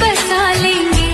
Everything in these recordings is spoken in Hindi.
बसा लेंगे।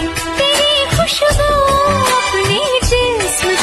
खुशबू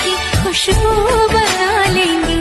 की खुशबू बना लेंगे।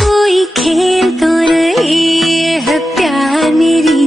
कोई खेल तो है प्यार मेरी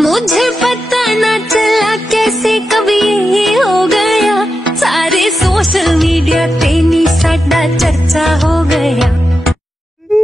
मुझे पता ना चला कैसे कभी ये हो गया। सारे सोशल मीडिया पे चर्चा हो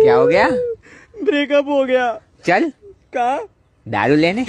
क्या हो गया? ब्रेकअप हो गया। चल। कहा दारू लेने।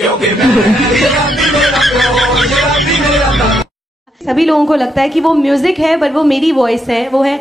सभी लोगों को लगता है कि वो म्यूज़िक है पर वो मेरी वॉइस है। वो है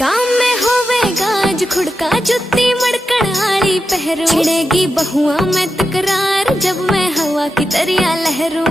गाँव में होवेगा आज खुड़का जुत्ती मड़कड़ाड़ी पहरू छिड़ेगी बहुआ में तकरार जब मैं हवा की तरिया लहरू।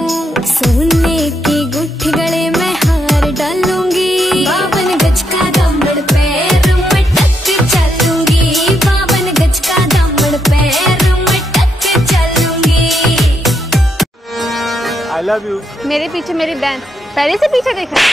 सोने की गुठी गले में हार डालूँगी। बावन गज का दमड़ पैर में टक चलूँगी। बावन गज का दमड़ पैर में टक चलूँगी। आई लव यू मेरे पीछे मेरी बहन। पहले से पीछे देखा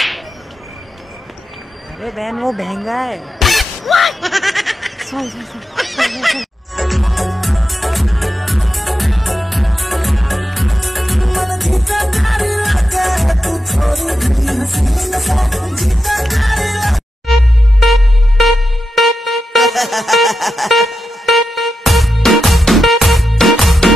अरे बहन वो महँगा है।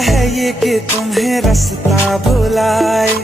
है ये कि तुम्हें रास्ता भुलाए।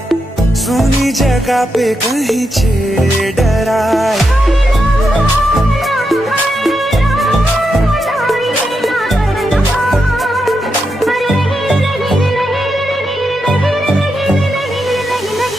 सुनी जगह पे कहीं छेड़े डराए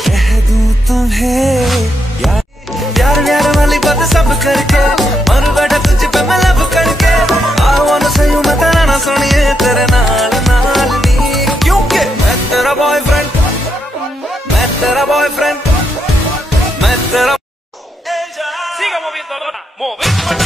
कह दूँ तुम्हें यार यार वाली बात सब करके। de frente. Meter. Siga moviendo, dona. Moviendo.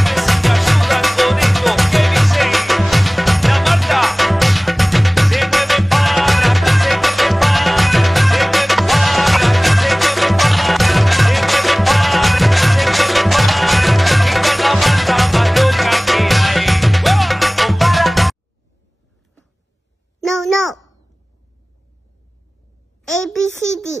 A B C D.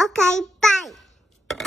Okay, bye.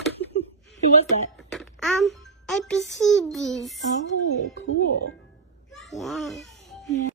Who was that? Um, A B C D. Oh, cool. Yeah.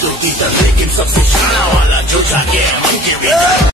जो तीतर लेकिन सबसे शाना वाला जो जाके हम के